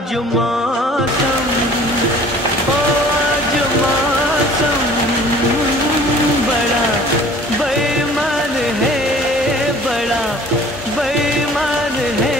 आज मातम आज मातम बड़ा बेईमान है, बड़ा बेईमान है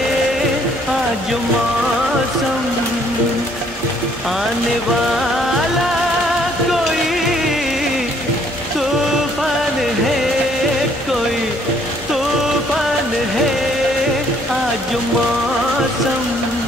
आज मातम आने वाला कोई तूफ़ान है, कोई तूफ़ान है, आज मौसम।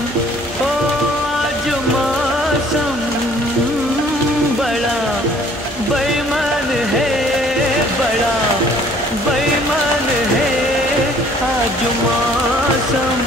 आज मौसम